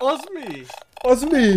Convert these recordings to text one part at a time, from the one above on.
Az mi? Az mi?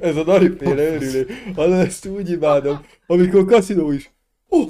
Ez a naripére örülő. Az ezt úgy imádom. Amikor kaszinó is. Oh,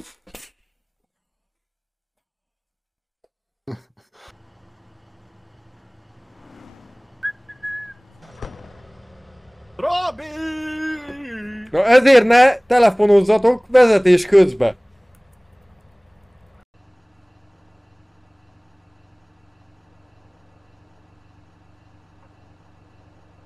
Na ezért ne telefonozzatok vezetés közben.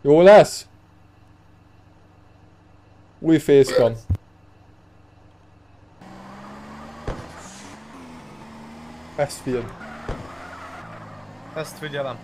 Jó lesz? Új facecam. Ezt figyelj, Ezt figyelem.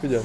figyelj.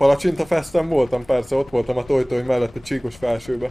Palacsinta festen voltam, persze, ott voltam a tojtoj mellett a csíkos felsőbe.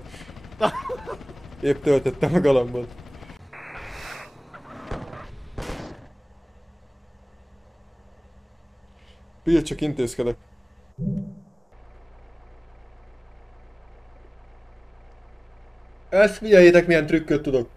Épp töltöttem a galambot. Figyelj, csak intézkedek. Ezt figyeljétek milyen trükköt tudok.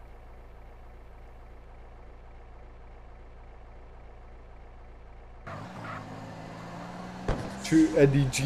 to Eddie G.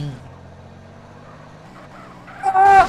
Ah!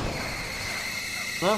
Huh?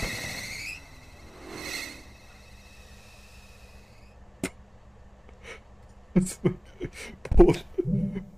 Port,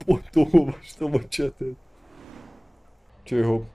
portou basta machetet. Csőhó.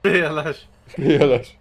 Éles. Éles.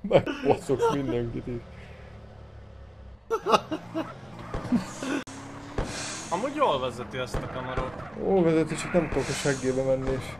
Megbaszok mindenkit is. Amúgy jól vezeti ezt a kamerát. Ó, vezető, csak nem tudok a seggébe menni is.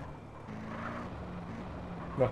Na.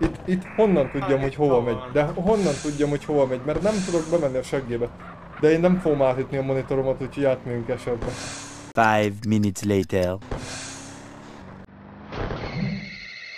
Itt, itt honnan tudjam, hogy hova megy? De honnan tudjam, hogy hova megy? Mert nem tudok bemenni a seggébe. De én nem fogom átütni a monitoromat, úgyhogy átmegyünk esetben. Five minutes later.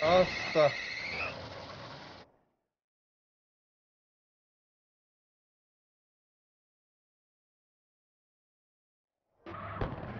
Azt a...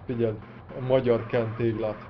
Figyeld, a magyar kent téglát.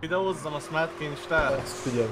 Videózzam a Smart Kincstár. Ezt figyeld.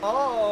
Oh!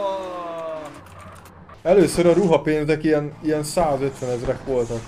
Először a ruhapénzek ilyen, ilyen 150 ezrek voltak.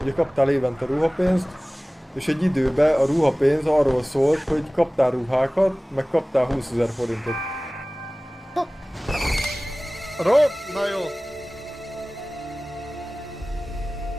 Ugye kaptál évente ruhapénzt, és egy időben a ruhapénz arról szólt, hogy kaptál ruhákat, meg kaptál 20 ezer forintot. Rob! Na jó.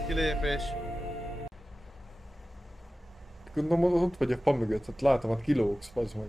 Kilépés. Gondolom ott vagy a fa mögött, ott látom, hogy kilógsz, az meg.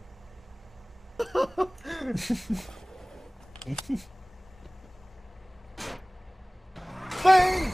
Bang!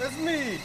Ez mi?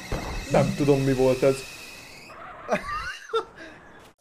Nem tudom mi volt ez.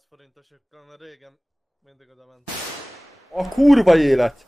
forintosokkal, mert régen mindig oda ment. A kurva élet!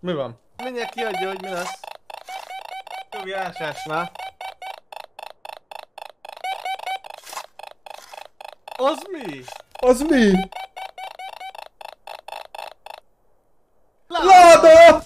Mi van? Mindjárt kiadja, hogy mi lesz. Jogi ásásnál. Az mi? Az mi? Láda! Láda!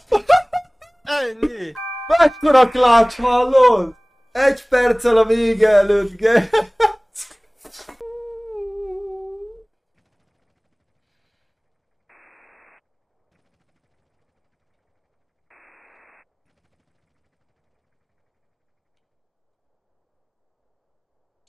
Ennyi! Mekkora klács hallod? Egy perccel a vége előtt, ge.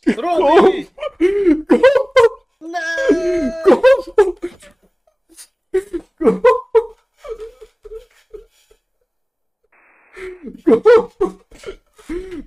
Drone! Como? Não! Como? Como? Como?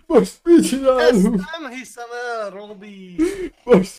Baş vicdanım. Estemhi Robi. Baş...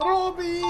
Robi!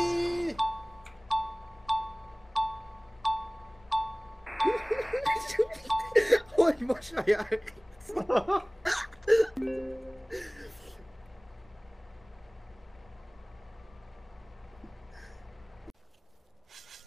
Hogy mosolyog?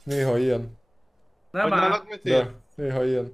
Néha ilyen. Nem Hogy áll. nálad mit ír? De, néha ilyen.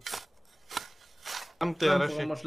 Nem fogom most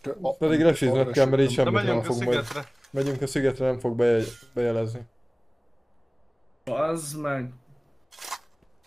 te- a- Pedig resizned kell, mert így De semmit nem menjünk a fog majd. szigetre. Megyünk a szigetre, nem fog beje- bejelezni. Az meg.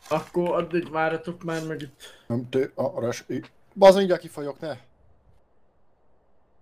Akkor addig várjatok már meg itt. Nem, te, a res... i- Bazd, mindjárt kifagyok, ne!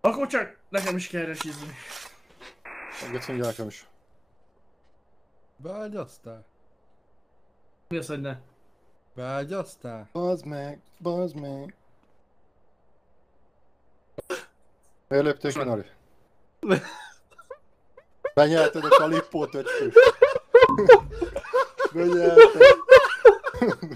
Akkor csak nekem is kell resizni. Engedsz mindjárt nekem is. Beágyaztál? Mi az, hogy ne? Beágyaztál? Bazd meg, bazd meg. Miért léptél ki, Nari? Benyelted a kalippót, öcskő. Benyelted.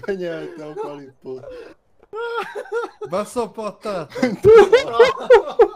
Benyelted a kalippót. Beszopattál?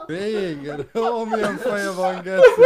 Végre! Ó, milyen feje van, Geci!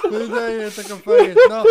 Figyeljétek a fejét, na!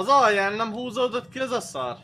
Az alján nem húzódott ki ez a szar?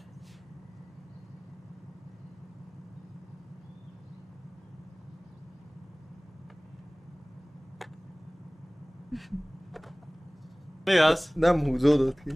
Mi az? Nem húzódott ki.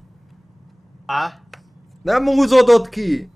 Á? Nem húzódott ki!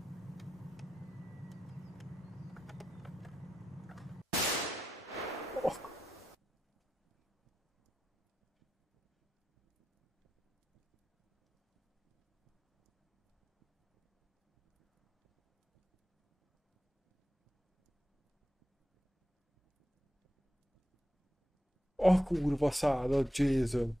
A kurva szádat, Jason.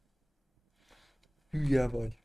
Hülye vagy.